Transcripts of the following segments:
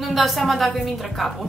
Nu-mi dau seama dacă îmi intră capul.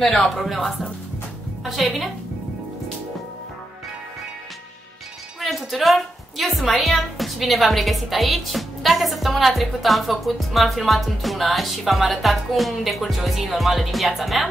Mereu am problema asta. Așa e bine? Bună tuturor! Eu sunt Maria și bine v-am regăsit aici. Dacă săptămâna trecută am făcut, m-am filmat într-una și v-am arătat cum decurge o zi normală din viața mea,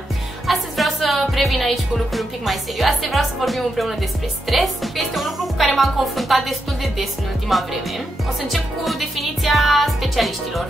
astăzi vreau să previn aici cu lucruri un pic mai serioase, vreau să vorbim împreună despre stres, că este un lucru cu care m-am confruntat destul de des în ultima vreme. O să încep cu definiția specialiștilor.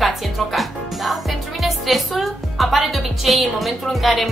Explicație într-o carte, da? Pentru mine stresul apare de obicei în momentul în care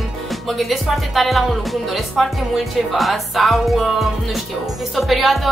mă gândesc foarte tare la un lucru, îmi doresc foarte mult ceva sau, uh, nu știu, este o perioadă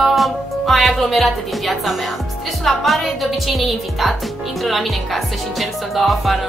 mai aglomerată din viața mea. Stresul apare de obicei neinvitat, intră la mine în casă și încerc să-l dau afară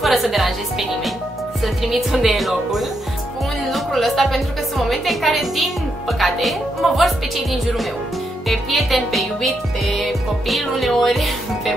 fără să deranjez pe nimeni, să-l trimit unde e locul. Spun lucrul ăsta pentru că sunt momente în care, din păcate, mă vărs pe cei din jurul meu. Pe prieten, pe iubit, pe copil uneori, pe,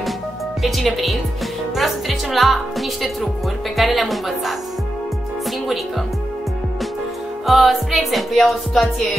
pe cine prind. Vreau să trecem la niște trucuri pe care le-am învățat singurică. Uh, spre exemplu, iau o situație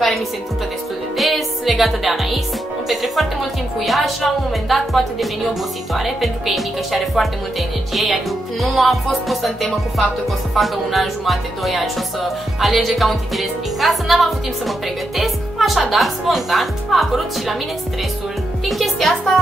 care mi se întâmplă destul de des, legată de Anais. Îmi petrec foarte mult timp cu ea și la un moment dat poate deveni obositoare pentru că e mică și are foarte multă energie, iar eu nu am fost pusă în temă cu faptul că o să facă un an jumate, doi ani și o să alerge ca un titirez prin casă, n-am avut timp să mă pregătesc, așadar, spontan, a apărut și la mine stresul. Din chestia asta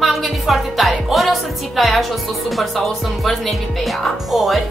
m-am gândit foarte tare. Ori o să țip la ea și o să o supăr sau o să învăț nervii pe ea, ori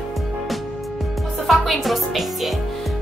fac o introspecție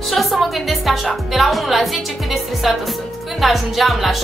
și o să mă gândesc așa, de la 1 la 10 cât de stresată sunt. Când ajungeam la 7-8,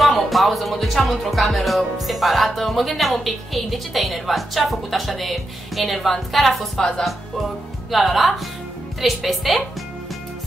luam o pauză, mă duceam într-o cameră separată, mă gândeam un pic, hei, de ce te-ai enervat? Ce a făcut așa de enervant? Care a fost faza? Uh, la la la, treci peste,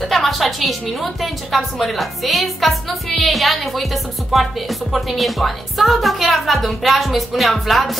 stăteam așa 5 minute, încercam să mă relaxez ca să nu fiu ea nevoită să-mi suporte, suporte mie toane. Sau dacă era Vlad în preajmă, îi spuneam Vlad,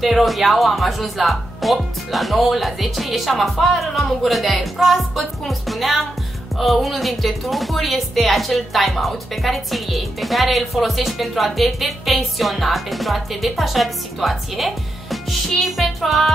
te rog, iau, am ajuns la 8, la 9, la 10, ieșeam afară, luam o gură de aer proaspăt, cum spuneam, uh, unul dintre trucuri este acel time-out pe care ți-l iei, pe care îl folosești pentru a te detensiona, pentru a te detașa de situație și pentru a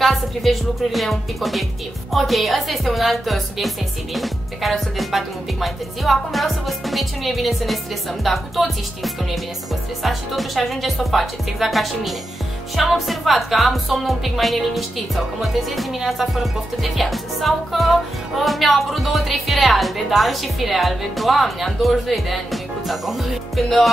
încerca să privești lucrurile un pic obiectiv. Ok, ăsta este un alt uh, subiect sensibil pe care o să dezbatem un pic mai târziu. Acum vreau să vă spun de ce nu e bine să ne stresăm. Da, cu toții știți că nu e bine să vă stresați și totuși ajungeți să o faceți, exact ca și mine și am observat că am somnul un pic mai neliniștit sau că mă trezesc dimineața fără poftă de viață sau că uh, mi-au apărut două, trei fire albe, da, am și fire albe, doamne, am 22 de ani, micuța domnului. Când uh,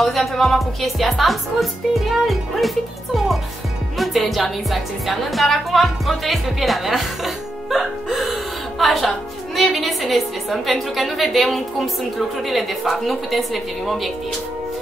auzeam pe mama cu chestia asta, am scos fire albe, măi, fetițo! Nu înțelegeam exact ce înseamnă, dar acum o trăiesc pe pielea mea. Așa, nu e bine să ne stresăm pentru că nu vedem cum sunt lucrurile de fapt, nu putem să le privim obiectiv.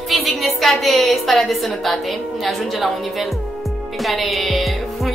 Fizic ne scade starea de sănătate, ne ajunge la un nivel pe care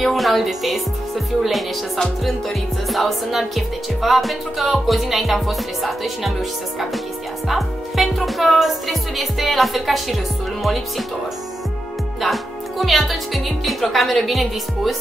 eu una îl detest, să fiu leneșă sau trântoriță sau să n-am chef de ceva, pentru că cu o zi înainte am fost stresată și n-am reușit să scap de chestia asta. Pentru că stresul este la fel ca și râsul, molipsitor. Da, cum e atunci când intri într-o cameră bine dispus,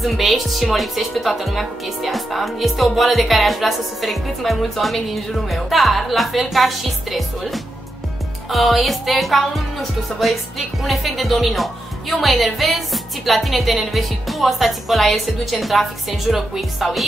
zâmbești și mă lipsești pe toată lumea cu chestia asta. Este o boală de care aș vrea să sufere cât mai mulți oameni din jurul meu. Dar, la fel ca și stresul, uh, este ca un, nu știu, să vă explic, un efect de domino eu mă enervez, țip la tine, te enervezi și tu, ăsta țipă la el, se duce în trafic, se înjură cu X sau Y,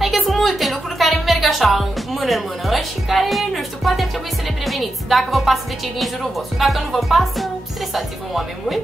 adică sunt multe lucruri care merg așa, mână în mână și care, nu știu, poate ar trebui să le preveniți, dacă vă pasă de cei din jurul vostru, dacă nu vă pasă, stresați-vă oameni buni.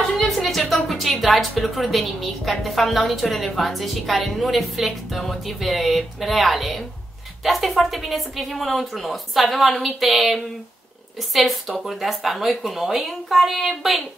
Ajungem să ne certăm cu cei dragi pe lucruri de nimic, care de fapt n-au nicio relevanță și care nu reflectă motive reale. De asta e foarte bine să privim înăuntru nostru, să avem anumite self-talk-uri de asta noi cu noi, în care, băi,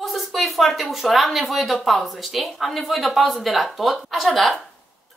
Poți să spui foarte ușor, am nevoie de o pauză, știi? Am nevoie de o pauză de la tot. Așadar,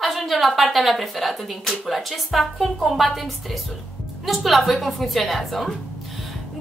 ajungem la partea mea preferată din clipul acesta, cum combatem stresul. Nu știu la voi cum funcționează,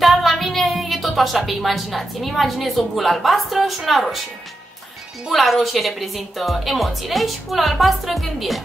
dar la mine e tot așa pe imaginație. Îmi imaginez o bulă albastră și una roșie. Bula roșie reprezintă emoțiile și bula albastră gândirea.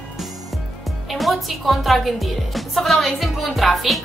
Emoții contra gândire. Să vă dau un exemplu în trafic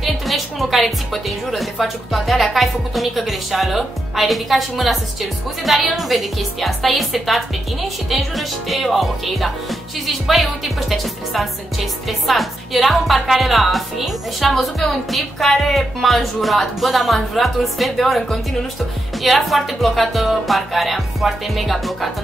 te întâlnești cu unul care țipă, te înjură, te face cu toate alea, că ai făcut o mică greșeală, ai ridicat și mâna să-ți ceri scuze, dar el nu vede chestia asta, e setat pe tine și te înjură și te... Oh, ok, da. Și și zici, băi, uite pe ăștia ce stresant sunt, ce stresat. Eram în parcare la AFI și l-am văzut pe un tip care m-a înjurat, bă, dar m-a înjurat un sfert de oră în continuu, nu știu. Era foarte blocată parcarea, foarte mega blocată,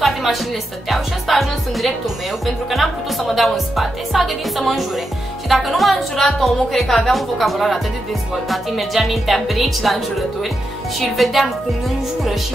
toate mașinile stăteau și asta a ajuns în dreptul meu pentru că n-am putut să mă dau în spate, s-a gândit să mă înjure. Și dacă nu m-a înjurat omul, cred că avea un vocabular atât de dezvoltat, îi mergea mintea brici la înjurături și îl vedeam cum înjură și și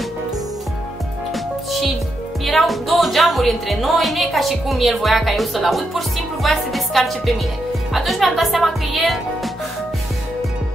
erau două geamuri între noi, nu e ca și cum el voia ca eu să-l aud, pur și simplu voia să descarce pe mine. Atunci mi-am dat seama că el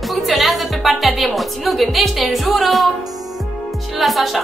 funcționează pe partea de emoții. Nu gândește, înjură și îl lasă așa.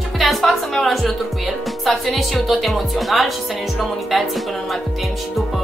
Ce puteam să fac? Să mă iau la înjurături cu el, să acționez și eu tot emoțional și să ne înjurăm unii pe alții până nu mai putem și după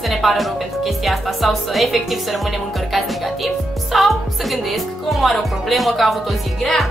să ne pară rău pentru chestia asta sau să efectiv să rămânem încărcați negativ sau să gândesc că omul are o problemă, că a avut o zi grea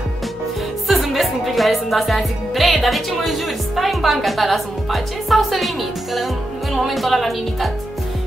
să zâmbesc un pic la el să-mi dau seama, zic, bre, dar de ce mă juri? Stai în banca ta, lasă-mă în pace, sau să limit, că în, în momentul ăla l-am imitat.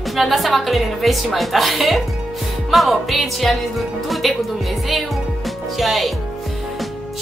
Și mi-am dat seama că le enervez și mai tare. M-am oprit și am zis, du-te cu Dumnezeu și aia e.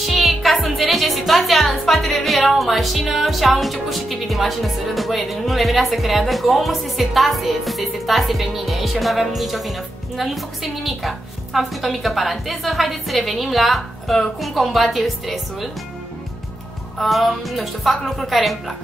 Și ca să înțelege situația, în spatele lui era o mașină și au început și tipii de mașină să râdă, băie, deci nu le venea să creadă că omul se setase, se setase pe mine și eu nu aveam nicio vină, nu făcusem nimica. Am făcut o mică paranteză, haideți să revenim la uh, cum combat eu stresul. Um, nu știu, fac lucruri care îmi plac.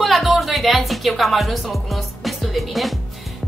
Până la 22 de ani zic eu că am ajuns să mă cunosc destul de bine,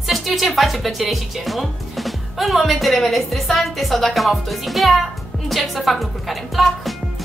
să știu ce îmi face plăcere și ce nu. În momentele mele stresante sau dacă am avut o zi grea, încerc să fac lucruri care îmi plac,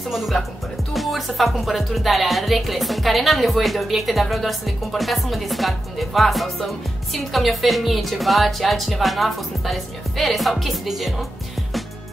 să mă duc la cumpărături, să fac cumpărături de alea recles, în care n-am nevoie de obiecte, dar vreau doar să le cumpăr ca să mă descarc undeva sau să simt că mi ofer mie ceva ce altcineva n-a fost în stare să-mi ofere sau chestii de genul.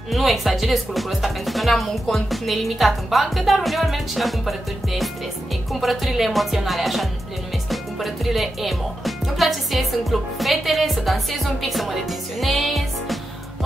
Nu exagerez cu lucrul ăsta pentru că n-am un cont nelimitat în bancă, dar uneori merg și la cumpărături de stres. E, cumpărăturile emoționale, așa le numesc eu, cumpărăturile emo. Îmi place să ies în club cu fetele, să dansez un pic, să mă detensionez,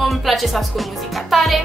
îmi place să ascult muzica tare,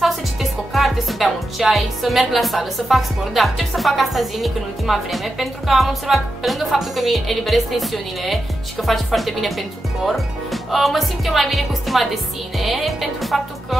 sau să citesc o carte, să beau un ceai, să merg la sală, să fac sport. Da, încep să fac asta zilnic în ultima vreme, pentru că am observat, pe lângă faptul că mi eliberez tensiunile și că face foarte bine pentru corp, uh, mă simt eu mai bine cu stima de sine, pentru faptul că,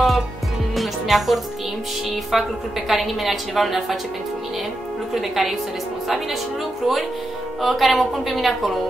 mm, nu știu, mi-acord timp și fac lucruri pe care nimeni altcineva nu le-ar face pentru mine, lucruri de care eu sunt responsabilă și lucruri uh, care mă pun pe mine acolo,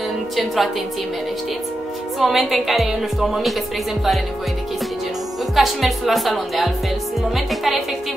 în centrul atenției mele, știți? Sunt momente în care, eu nu știu, o mămică, spre exemplu, are nevoie de chestii de genul, ca și mersul la salon de altfel. Sunt momente în care efectiv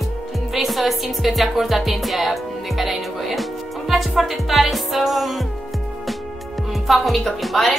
vrei să simți că ți acorzi atenția aia de care ai nevoie. Îmi place foarte tare să mm, fac o mică plimbare,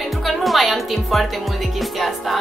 pentru că nu mai am timp foarte mult de chestia asta.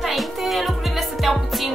Înainte lucrurile stăteau puțin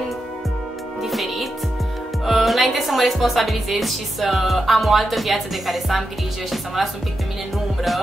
diferit, uh, înainte să mă responsabilizez și să am o altă viață de care să am grijă și să mă las un pic pe mine în umbră,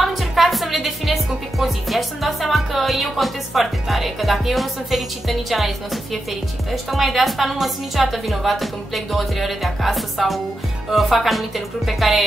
am încercat să-mi le definesc un pic poziția și să-mi dau seama că eu contez foarte tare, că dacă eu nu sunt fericită, nici Anais nu o să fie fericită și tocmai de asta nu mă simt niciodată vinovată când plec 2-3 ore de acasă sau uh, fac anumite lucruri pe care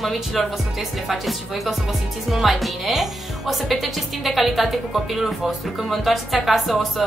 mămicilor vă sfătuiesc să le faceți și voi că o să vă simțiți mult mai bine, o să petreceți timp de calitate cu copilul vostru, când vă întoarceți acasă o să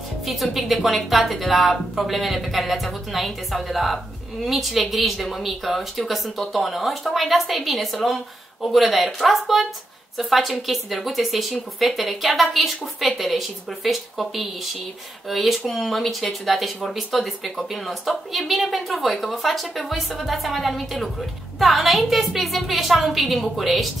fiți un pic deconectate de la problemele pe care le-ați avut înainte sau de la micile griji de mămică, știu că sunt o tonă și tocmai de asta e bine să luăm o gură de aer proaspăt, să facem chestii drăguțe, să ieșim cu fetele, chiar dacă ești cu fetele și îți bârfești copiii și uh, ești cu mămicile ciudate și vorbiți tot despre copil non-stop, e bine pentru voi, că vă face pe voi să vă dați seama de anumite lucruri. Da, înainte, spre exemplu, ieșeam un pic din București,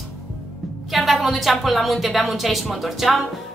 chiar dacă mă duceam până la munte, beam un ceai și mă întorceam, Uh,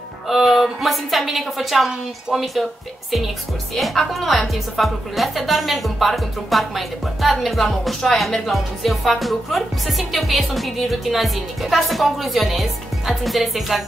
mă simțeam bine că făceam o mică semi-excursie. Acum nu mai am timp să fac lucrurile astea, dar merg în parc, într-un parc mai depărtat, merg la Mogoșoaia, merg la un muzeu, fac lucruri, să simt eu că ies un pic din rutina zilnică. Ca să concluzionez, ați înțeles exact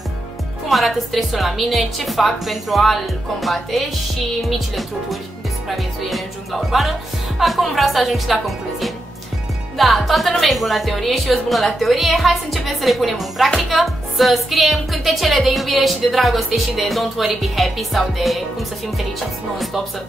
cum arată stresul la mine, ce fac pentru a-l combate și micile trupuri de supraviețuire în jungla urbană. Acum vreau să ajung și la concluzie. Da, toată lumea e bună la teorie și eu sunt bună la teorie. Hai să începem să le punem în practică, să scriem cântecele de iubire și de dragoste și de Don't worry, be happy sau de cum să fim fericiți non-stop, să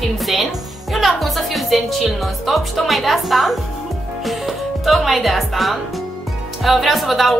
fim zen. Eu n-am cum să fiu zen chill non-stop și tocmai de asta, tocmai de asta, uh, vreau să vă dau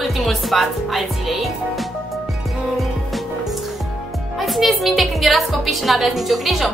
ultimul sfat al zilei. Mm. Mai țineți minte când erați copii și nu aveați nicio grijă?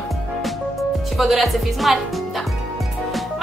Și vă doreați să fiți mari?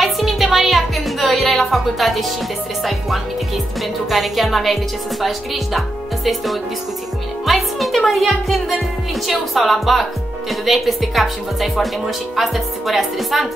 Da. Mai ții minte, Maria, când uh, erai la facultate și te stresai cu anumite chestii pentru care chiar nu aveai de ce să-ți faci griji? Da, asta este o discuție cu mine. Mai ții minte, Maria, când în liceu sau la BAC te dădeai peste cap și învățai foarte mult și asta ți se părea stresant?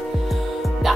Da.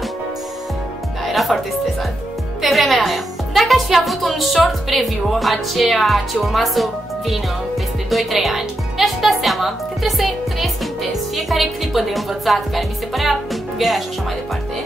Da, era foarte stresant. pe vremea aia. Dacă aș fi avut un short preview a ceea ce urma să vină peste 2-3 ani, mi-aș fi dat seama că trebuie să trăiesc intens fiecare clipă de învățat care mi se părea grea și așa mai departe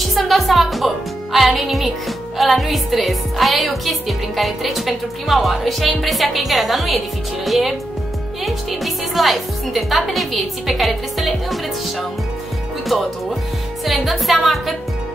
și să-mi dau seama că, bă, aia nu e nimic, ăla nu-i stres, aia e o chestie prin care treci pentru prima oară și ai impresia că e grea, dar nu e dificilă, e, e știi, this is life. Sunt etapele vieții pe care trebuie să le îmbrățișăm cu totul, să ne dăm seama că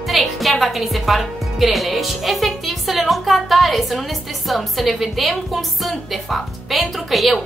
trec, chiar dacă ni se par grele și efectiv să le luăm ca atare, să nu ne stresăm, să le vedem cum sunt de fapt. Pentru că eu,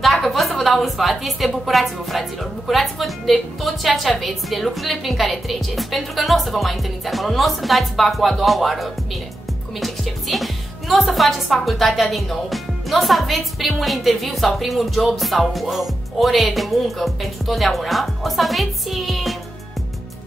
dacă pot să vă dau un sfat, este bucurați-vă, fraților. Bucurați-vă de tot ceea ce aveți, de lucrurile prin care treceți, pentru că nu o să vă mai întâlniți acolo, nu o să dați bacul a doua oară, bine, cu mici excepții, nu o să faceți facultatea din nou, nu o să aveți primul interviu sau primul job sau uh, ore de muncă pentru totdeauna, o să aveți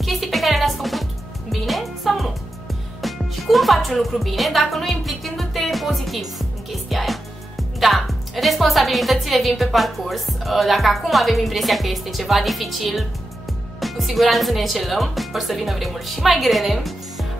chestii pe care le-ați făcut bine sau nu. Și cum faci un lucru bine dacă nu implicându-te pozitiv responsabilitățile vin pe parcurs. Uh, dacă acum avem impresia că este ceva dificil, cu siguranță ne încelăm, vor să vină vremuri și mai grele.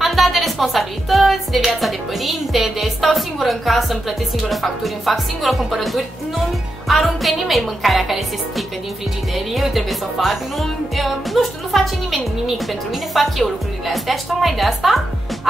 Am dat de responsabilități, de viața de părinte, de stau singură în casă, îmi plătesc singură facturi, îmi fac singură cumpărături, nu-mi aruncă nimeni mâncarea care se strică din frigider, eu trebuie să o fac, nu, eu, nu știu, nu face nimeni nimic pentru mine, fac eu lucrurile astea și tocmai de asta,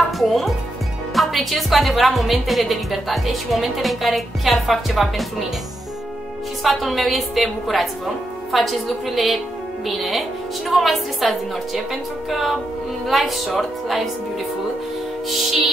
acum, apreciez cu adevărat momentele de libertate și momentele în care chiar fac ceva pentru mine. Și sfatul meu este bucurați-vă, faceți lucrurile bine și nu vă mai stresați din orice, pentru că mm, life short, life's beautiful și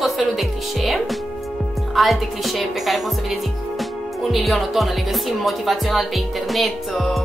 tot felul de clișee, alte clișee pe care pot să vi le zic un milion o tonă, le găsim motivațional pe internet, uh,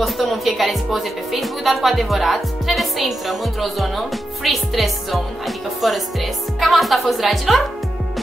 postăm în fiecare zi poze pe Facebook, dar cu adevărat trebuie să intrăm într-o zonă free stress zone, adică fără stres. Cam asta a fost, dragilor.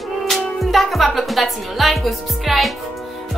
Mm, dacă v-a plăcut, dați-mi un like, un subscribe,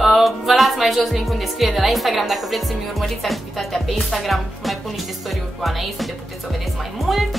uh, vă las mai jos linkul în descriere de la Instagram dacă vreți să-mi urmăriți activitatea pe Instagram, mai pun niște story-uri cu Anaïs, unde puteți să o vedeți mai mult.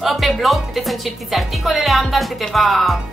Uh, pe blog puteți să citiți articolele, am dat câteva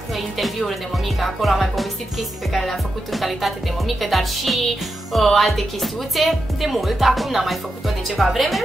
uh, interviuri de mămică, acolo am mai povestit chestii pe care le-am făcut în calitate de mămică, dar și uh, alte chestiuțe. De mult, acum n-am mai făcut-o de ceva vreme,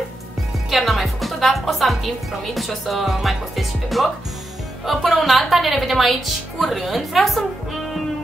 chiar n-am mai făcut-o, dar o să am timp, promit, și o să mai postez și pe blog. Uh, până un alta, ne revedem aici curând, vreau să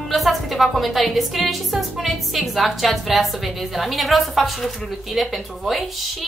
lăsați câteva comentarii în descriere și să-mi spuneți exact ce ați vrea să vedeți de la mine. Vreau să fac și lucruri utile pentru voi și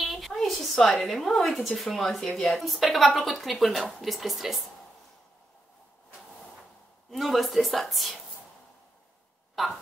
soarele. Mă, uite ce frumos e viața. Sper că v-a plăcut clipul meu despre stres. Nu vă stresați. Pa!